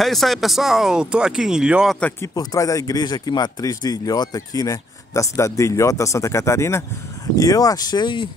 É isso aí, pessoal. Tô aqui em Ilhota, aqui por trás da igreja aqui, matriz de Ilhota aqui, né? Da cidade de Ilhota, Santa Catarina. E eu achei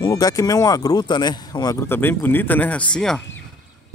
um lugar que meio uma gruta, né? Uma gruta bem bonita, né? Assim, ó.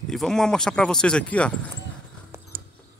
E vamos mostrar pra vocês aqui, ó.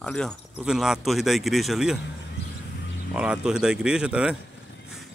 Ali, ó. Tô vendo lá a torre da igreja ali, ó. Olha lá a torre da igreja, tá vendo?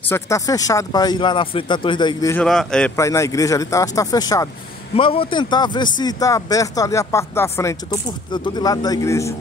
Isso aqui tá fechado pra ir lá na frente da torre da igreja lá. É, pra ir na igreja ali, tá, acho que tá fechado. Mas eu vou tentar ver se tá aberto ali a parte da frente. Eu tô, por, eu tô de lado da igreja.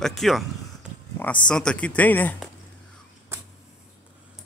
Aqui, ó. Uma santa aqui tem, né?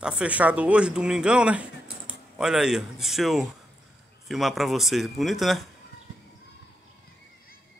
Tá fechado hoje, domingão, né? Olha aí, ó. Deixa eu filmar pra vocês. Bonito, né?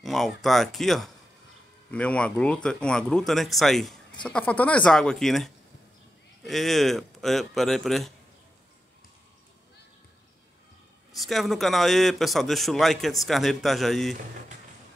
Um altar aqui, ó. Meio uma gruta, uma gruta, né? Que sai. Só tá faltando as águas aqui, né? E, é, peraí, peraí. Inscreve no canal aí, pessoal. Deixa o like, é Descarneiro Itajaí.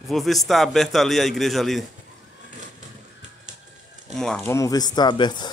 Vou ver se está aberta ali a igreja ali. Vamos lá, vamos ver se está aberta.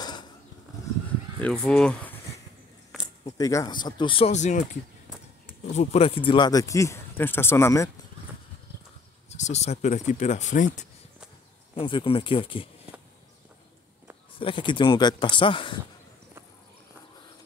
Eu vou... Vou pegar... Só tô sozinho aqui. Eu vou por aqui de lado aqui. Tem um estacionamento. Se eu sair por aqui pela frente. Vamos ver como é que é aqui. Será que aqui tem um lugar de passar?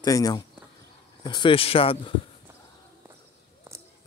Tem não. É fechado.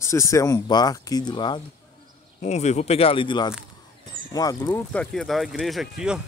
Não sei se é um bar aqui de lado. Vamos ver, vou pegar ali de lado. Uma gruta aqui da igreja aqui, ó.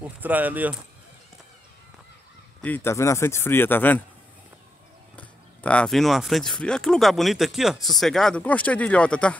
Por trás ali, ó. Ih, tá vendo a frente fria, tá vendo? Tá vindo uma frente fria. Olha que lugar bonito aqui, ó. Sossegado. Gostei de Ilhota, tá?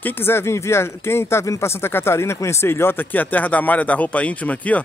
Quem quiser vir viajar, quem tá vindo para Santa Catarina conhecer Ilhota aqui, a terra da malha da roupa íntima aqui, ó.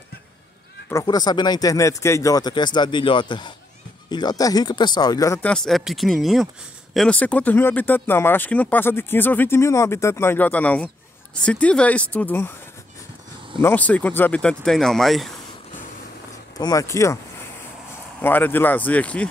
Procura saber na internet que é Ilhota, que é a cidade de Ilhota. Ilhota é rica, pessoal. Ilhota tem, é pequenininho, eu não sei quantos mil habitantes não, mas acho que não passa de 15 ou 20 mil não habitantes na Ilhota não. Se tiver isso tudo. Não sei quantos habitantes tem não, mas... Vamos aqui, ó. Uma área de lazer aqui.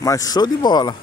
Mas show de bola.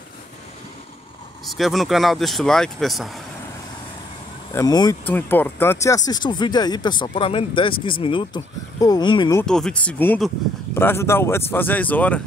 Se inscreva no canal, deixa o like, pessoal. É muito importante. E assista o vídeo aí, pessoal. Por menos 10, 15 minutos. Ou 1 minuto, ou 20 segundos. Para ajudar o Edson a fazer as horas.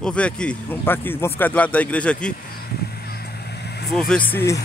Vou ver aqui. Vamos, aqui. Vamos ficar do lado da igreja aqui. Vou ver se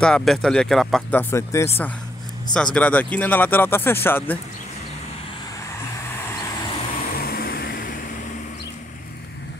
tá aberta ali aquela parte da frente. Tem essa, essas gradas aqui, né? Na lateral tá fechado, né?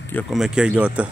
Aqui, ó, como é que é a ilhota.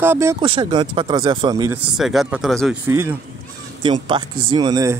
Lugar bem aconchegante para trazer a família, sossegado para trazer os filhos. Tem um parquezinho, né,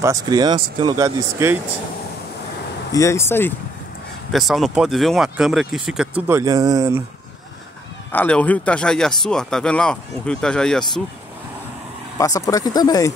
para as crianças, tem um lugar de skate. E é isso aí. O pessoal não pode ver uma câmera que fica tudo olhando. Ali é o rio Itajaiaçu, ó, tá vendo lá, ó, o rio Itajaiaçu. Passa por aqui também.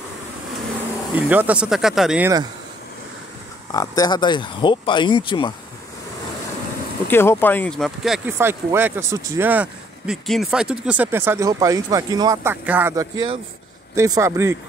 Ilhota Santa Catarina. A terra da roupa íntima. Por que roupa íntima? Porque aqui faz cueca, sutiã, biquíni, faz tudo que você pensar de roupa íntima aqui no atacado. Aqui é, tem fabrico.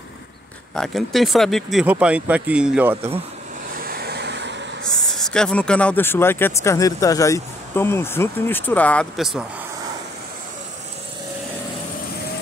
Aqui não tem fabrico de roupa íntima aqui em Ilhota. Viu? Se inscreve no canal, deixa o like, é Carneiro Itajaí. Tamo junto e misturado, pessoal.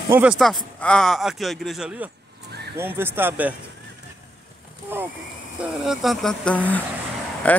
Vamos ver se tá. Ah, aqui ó, a igreja ali, ó. Vamos ver se tá aberto.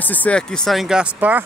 SC aqui sai em Gaspar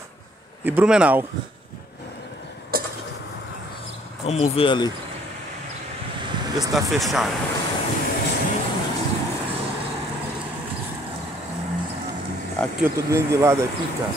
e Brumenau. Vamos ver ali. Ver se está fechado. Aqui eu tô doendo de lado aqui, cara.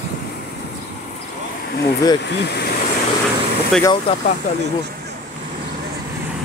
Vamos ver aqui. Vou pegar outra parte ali, vou.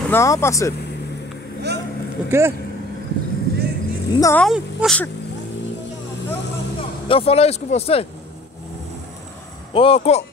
Não, parceiro. O quê? Não, poxa. Eu falei isso com você? Ô, co...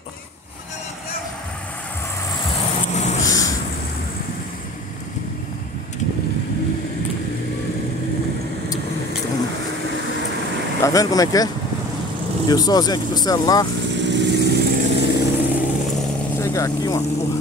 Tá vendo como é que é? Eu sozinho aqui com o celular. Chegar aqui uma porra.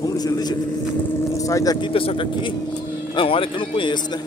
Vamos ligeiro. Sair daqui, pessoal, que aqui é uma área que eu não conheço, né?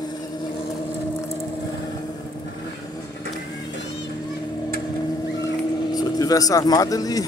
Se eu tivesse armado, ele.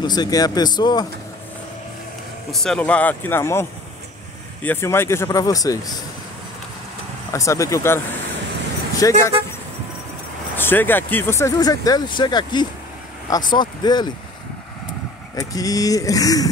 Não sei quem é a pessoa. O celular aqui na mão. Ia filmar a igreja pra vocês. Vai saber que o cara Chega aqui. Chega aqui, você viu o jeito dele? Chega aqui. A sorte dele é que,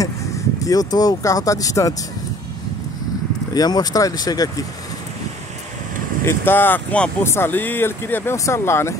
que eu tô, o carro tá distante. Eu ia mostrar ele chega aqui. Ele tá com a bolsa ali, ele queria bem um celular, né?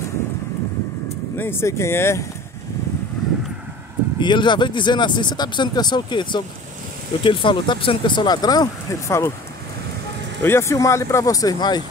Nem sei quem é. E ele já veio dizendo assim, você tá pensando que eu sou o quê? Sou... O que ele falou, tá pensando que eu sou ladrão? Ele falou. Eu ia filmar ali pra vocês, mas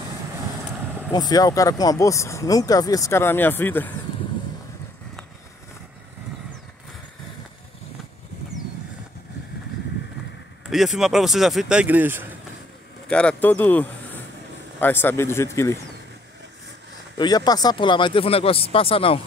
confiar o cara com a bolsa. Nunca vi esse cara na minha vida. Eu ia filmar pra vocês a frente da igreja. O cara todo vai saber do jeito que ele. Eu ia passar por lá, mas teve um negócio, se passa não.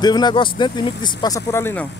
Teve um negócio dentro de mim que disse passa por ali não.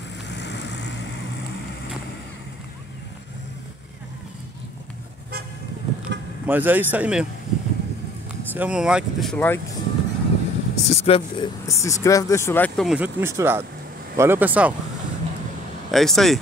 Mas é isso aí mesmo. Se inscreve no like, deixa o like. Se inscreve, se inscreve, deixa o like, tamo junto misturado. Valeu pessoal. É isso aí.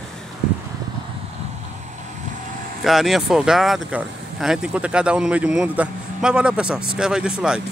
Carinha folgado, cara. A gente encontra cada um no meio do mundo, tá? Mas valeu pessoal. Se inscreve aí, deixa o like.